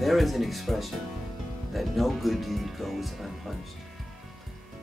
There is an expression that no good deed goes unpunished.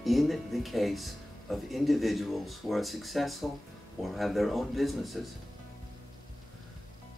In the case of individuals who are successful or have their own businesses,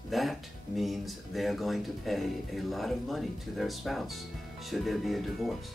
that means they are going to pay a lot of money to their spouse should there be a divorce.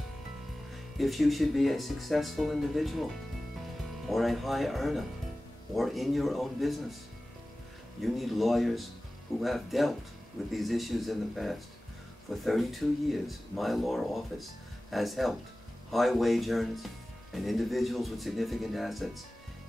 If you should be a successful individual or a high earner or in your own business, you need lawyers who have dealt with these issues in the past. For 32 years, my law office has helped high wage earners and individuals with significant assets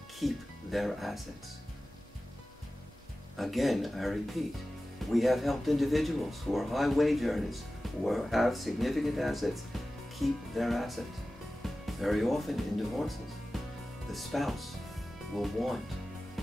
keep their assets. Again, I repeat, we have helped individuals who are high wage earners, who have significant assets, keep their assets. Very often in divorces, the spouse will want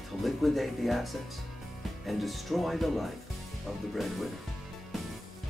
to liquidate the assets and destroy the life of the breadwinner.